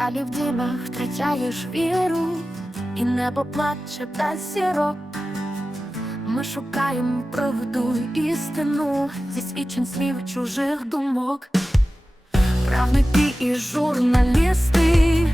Далі в дімах втрачаєш віру, і небо плаче без зірок. Ми шукаємо правду істину зі свідчень слів чужих думок. Правники і журналісти,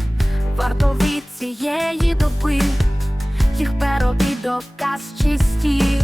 вартові цієї доби, їх перо і доказ чисті,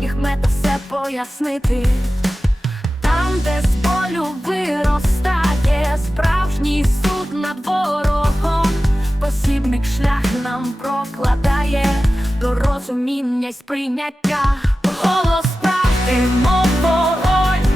їх мета все пояснити. Над ворогом, посібник шлях нам прокладає до розуміння й сприйняття. Голос правди, мов вогонь,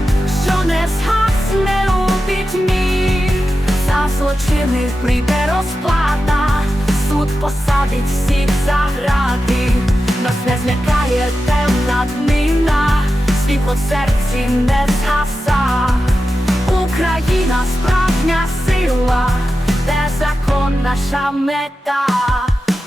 що не згасне у пітьмі, за злочини прийде розплата, суд посадить всіх за грати, нас не злякає темна днина, світло в серці не згаса. Наша мета.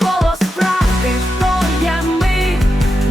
Голос правди, хто є ми,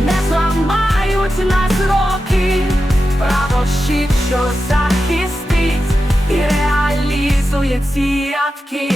не зламають нас роки, право щит, що захистить і реалізує ці ятки.